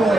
Please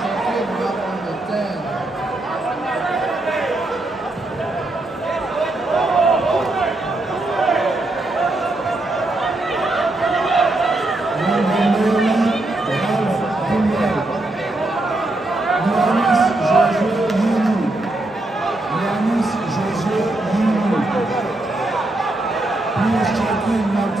check in, number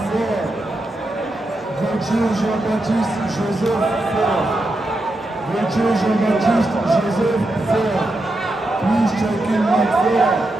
four. Mathieu, Jean-Baptiste Joseph Faure. Mathieu, Jean-Baptiste Joseph Faure. Please check in my Faure.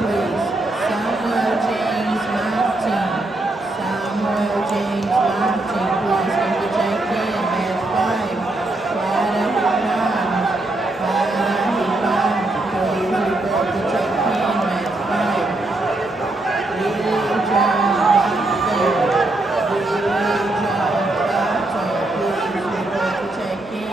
Deus.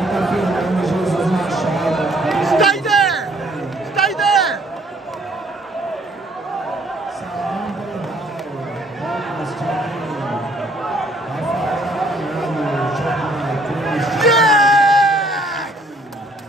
Stay there! Stay there! Yes!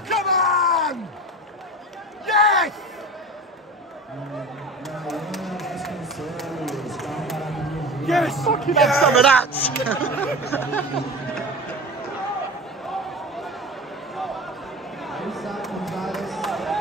Come on! Yes! Yes! Fucking yes! have some of that!